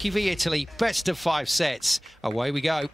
Turkey v Italy, best of five sets. Away we go.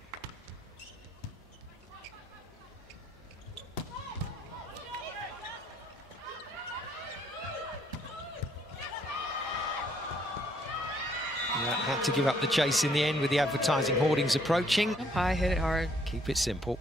Yeah, had to give up the chase in the end with the advertising hoardings approaching. Up high, hit it hard. Keep it simple.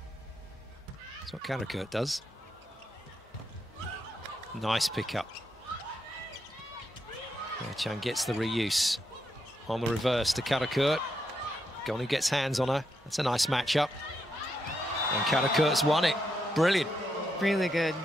That's what Karakurt does. Nice pickup. Yeah, Chan gets the reuse on the reverse to Karakurt. Egonu gets hands on her. That's a nice matchup. And Karakurt's won it. Brilliant. Really good.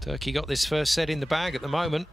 Turkey got this first set in the bag at the moment.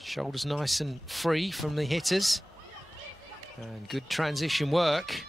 Shoulders nice and free from the hitters. And good transition work.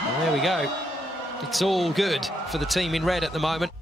And there we go. It's all good for the team in red at the moment.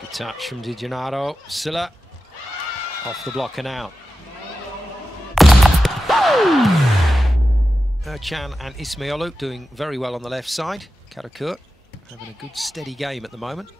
Good touch from De Gennaro. Sylla off the block and out. Ercan and Ismailoglu doing very well on the left side. Karakurt having a good steady game at the moment.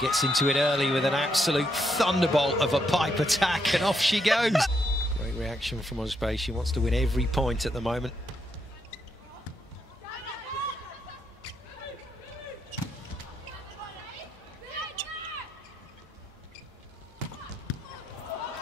Gets into it early with an absolute thunderbolt of a pipe attack and off she goes. Great reaction from Ozbay. She wants to win every point at the moment.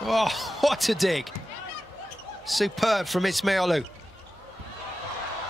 Oh, what a dig. Superb from Ismailoglu.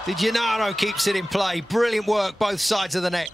De Gennaro keeps it in play. Brilliant work both sides of the net.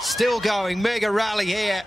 Still going, mega rally here.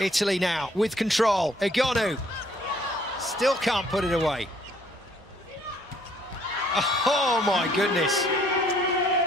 Italy now with control. Egonu still can't put it away. Oh my goodness.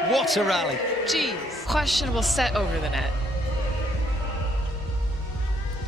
What a rally. Jeez. Questionable set over the net.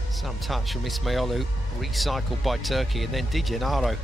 Some touch from Ismailoglu, recycled by Turkey, and then De Gennaro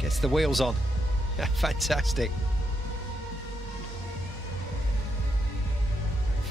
gets the wheels on. Fantastic.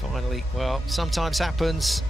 Finally, well, sometimes happens.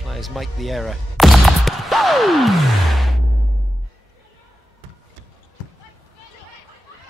Players make the error.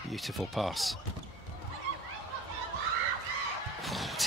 Beautiful pass.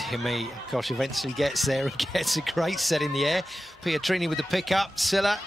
dear me, gosh, eventually gets there and gets a great set in the air. Pietrini with the pick-up, Sylla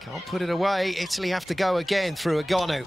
can't put it away. Italy have to go again through Egonu.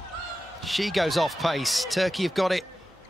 She goes off pace. Turkey have got it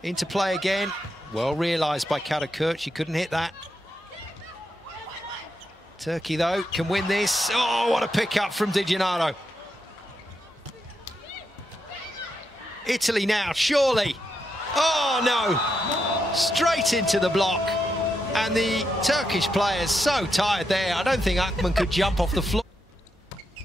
into play again. Well realised by Karakurt, she couldn't hit that. Turkey, though, can win this. Oh, what a pick-up from Di. Italy now, surely. Oh, no. Straight into the block. And the Turkish players so tired there. I don't think Akman could jump off the floor.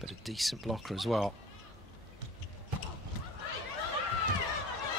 But a decent blocker as well.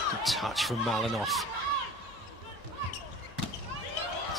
Good touch from Malinov.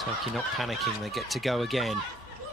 Turkey not panicking, they get to go again.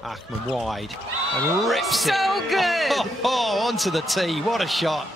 Akman wide and rips so it. So good. Oh, oh, onto the tee, what a shot.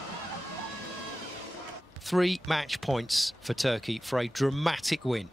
Three match points for Turkey for a dramatic win.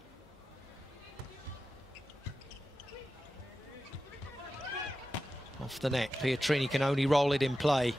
Off the net, Pietrini can only roll it in play.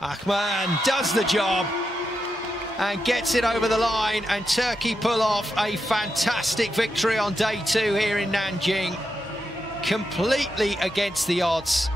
Akman does the job and gets it over the line and Turkey pull off a fantastic victory on day two here in Nanjing. Completely against the odds.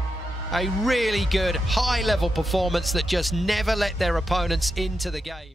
A really good high level performance that just never let their opponents into the game.